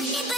Why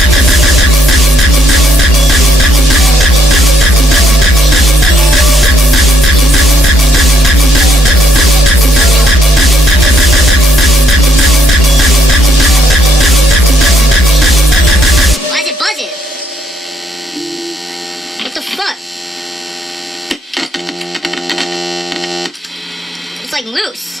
like loose.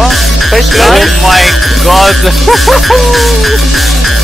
Oh, face Oh my god!